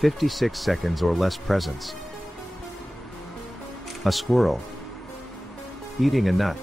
56 seconds or less presence. A squirrel. Eating a nut.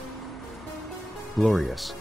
Glorious.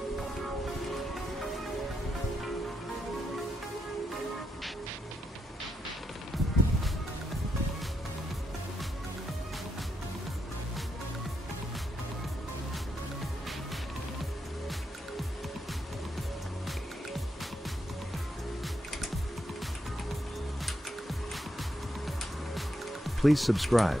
Please subscribe.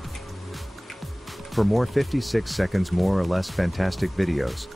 For more 56 seconds more or less fantastic videos.